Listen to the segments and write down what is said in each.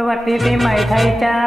สวัสดีปีใหม่ไทยจ้า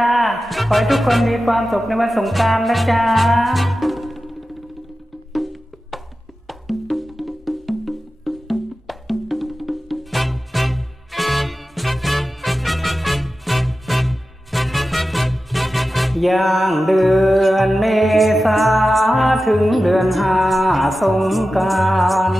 ขอให้ทุกคนมีความสุขในวันสงกรานต์นะจ้าย่างเดือนเมษาถึงเดือนห้าสงกราน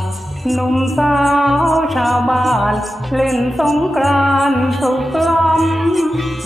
หนุ่มสาวชาวบ้าน เล่นสงกรานต์สุขล้ำ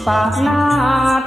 ปากหน้า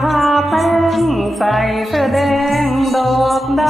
ทาแป้งใส่เสื้อแดงดอกด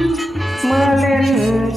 ำ เมื่อเล่น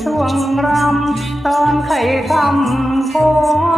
ช่วงรำ ตอนไข่คำโพ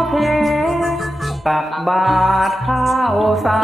เพตักบาตรข้าวสา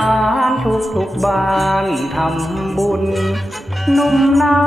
รทุกทุกบ้านทำบุญหนุ่มเนา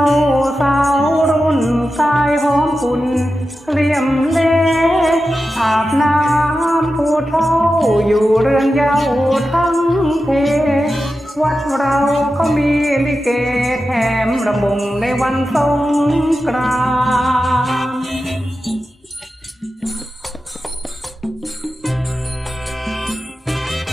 สาวรุ่นกายหอมอุ่นเลี่ยมเลอาบน้ำผู้ท่า อยู่เรือนเยาวทั้งเพวัดเราเขามีลิเกแถมระมงในวันสงกรานต์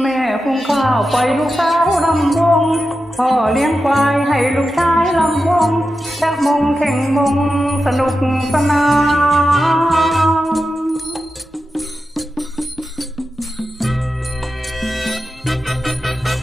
แม่คุงข้าวปล่อยลูกสาวลำวงพ่อเลี้ยงควายให้ลูกชายลำวงชักมงเข่งมงสนุกสนาน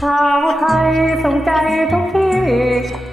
ชาวไทยสนใจทุกที่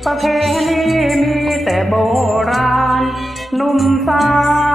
ประเพณีมีแต่โบราณหนุ่มสา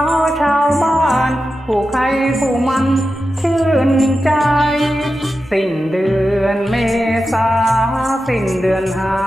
วชาวบ้าน ผู้ใครผู้มันชื่นใจ สิ้นเดือนเมษาสิ้นเดือนห้า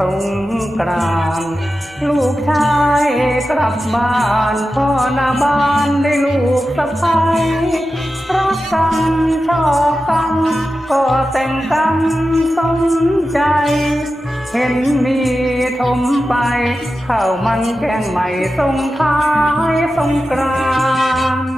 สงกรานลูกชายกลับบ้านพ่อหน้าบ้านได้ลูกสะพ้ายรักกันชอบกัน ก็แต่งกันสมใจ เห็นมีถมไปข้าวมันแกงใหม่ส่งท้ายสงกรานต์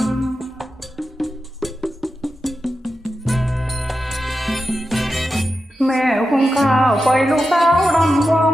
แม่คุงข้าวปล่อยลูกสาวลำวง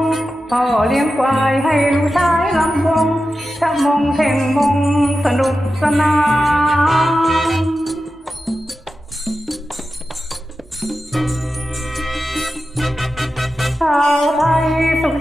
พ่อเลี้ยงควายให้ลูกชายลำวงชักมงเพ่งมงสนุกสนาน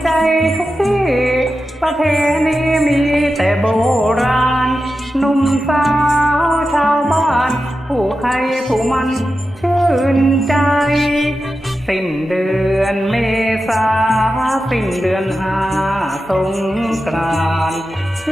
ใจทุกที่ ประเพณีมีแต่โบราณ หนุ่มสาวชาวบ้าน ผู้ใครผู้มันชื่นใจ สิ้นเดือนเมษาสิ้นเดือนห้าสงกราน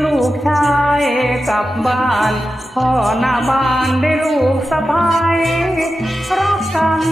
ลูกชายกลับบ้าน พ่อหน้าบ้านได้ลูกสะพ้ายรักกัน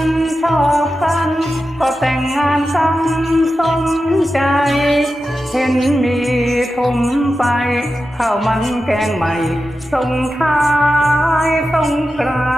ชอบ แต่งงานกันสมใจ เห็นมีถมไปข้าวมันแกงใหม่ ส่งท้ายสงกรา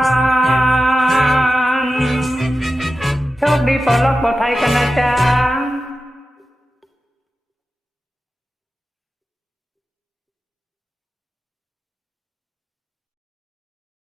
นโชคดีปลอดล็อกปลอดภัยกันนะจ๊ะ